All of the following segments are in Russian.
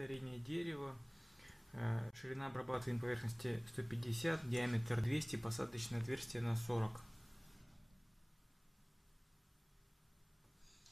старения дерева. Э, ширина обрабатываемой поверхности 150, диаметр 200, посадочное отверстие на 40.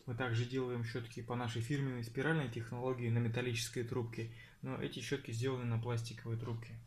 Мы также делаем щетки по нашей фирменной спиральной технологии на металлической трубке, но эти щетки сделаны на пластиковой трубке.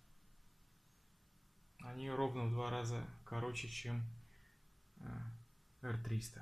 Они ровно в два раза короче, чем R300.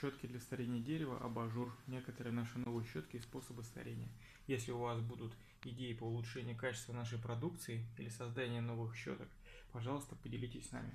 Щетки для старения дерева, абажур, некоторые наши новые щетки и способы старения. Если у вас будут идеи по улучшению качества нашей продукции или создания новых щеток, пожалуйста, поделитесь с нами.